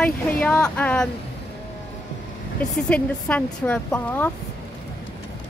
Here. Um, this is in the centre of Bath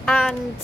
and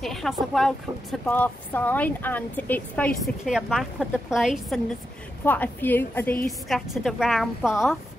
it has a welcome to Bath sign and it's basically a map of the place and there's quite a few of these scattered around Bath.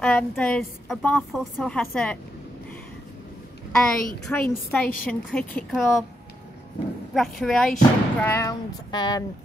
Um, there's a Bath also has a a train station, cricket club, recreation ground, um,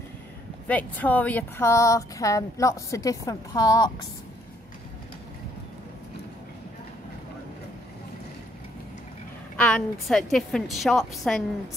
Victoria Park, um, lots of different parks. And uh, different shops and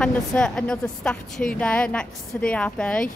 and there's uh, another statue there next to the Abbey.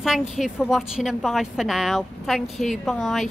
Thank you for watching and bye for now. Thank you, bye.